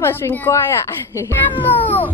今日算乖啊！阿姆，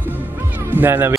那那边。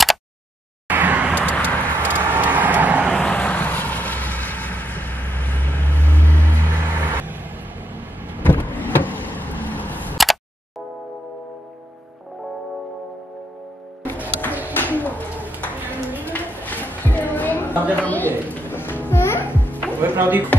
我也不知道地。嗰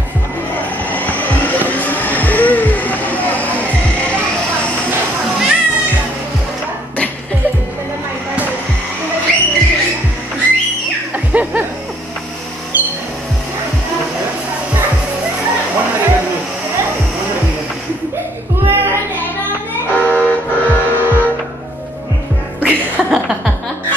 個唔夠，B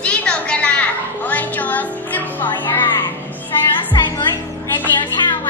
知道㗎啦，我會做 good boy 啊！細佬細妹，你哋要聽我話。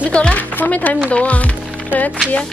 呢個咧，媽咪睇唔到啊，再一次啊！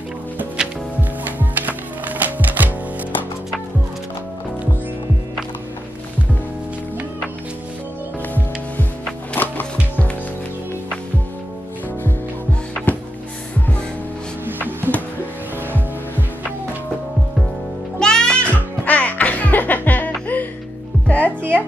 再一次啊！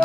哇！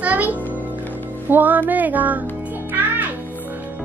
媽咪，哇，咩嚟㗎愛。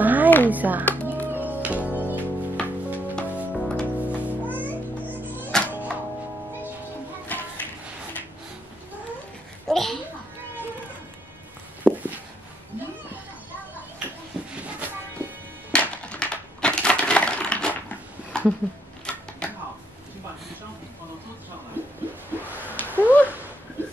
？Eyes 啊！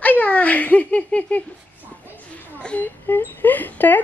哎呀，再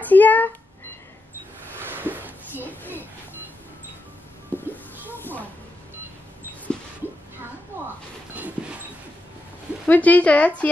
妹仔再一次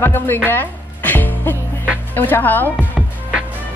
apa kamu dengar? Kamu cakap?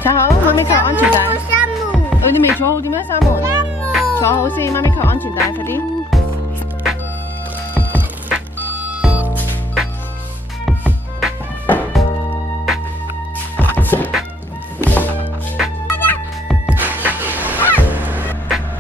Cakap? Mami kau on cinta. đi Oh, ni macam cakap di mana samu? Samu. Cakap sih, mami kau on cinta tadi.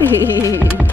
Hehehe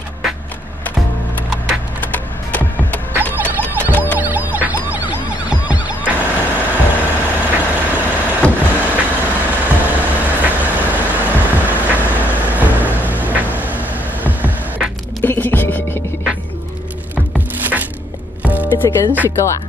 安全帶，快啲。你食緊雪糕啊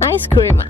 ？ice cream 啊？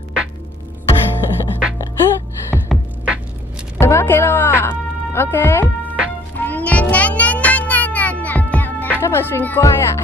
你翻屋企啦喎，OK？今日算乖啊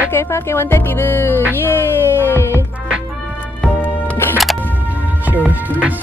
！OK，翻屋企揾爹哋啦，耶！Show us to this.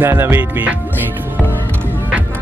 Nana, wait, wait, wait.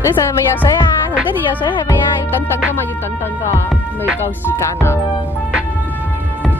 你成日咪游水啊？同爹哋游水係咪啊？要等等噶嘛，要等等噶，未夠時間啊！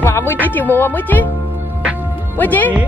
哇，妹子跳舞啊，妹子，妹子，Okay.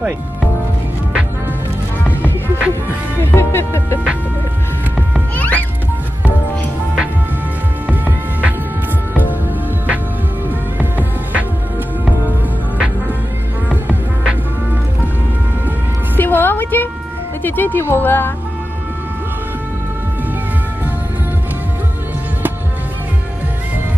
Wait. 跳舞啊，妹子，你最中意跳舞噶啦！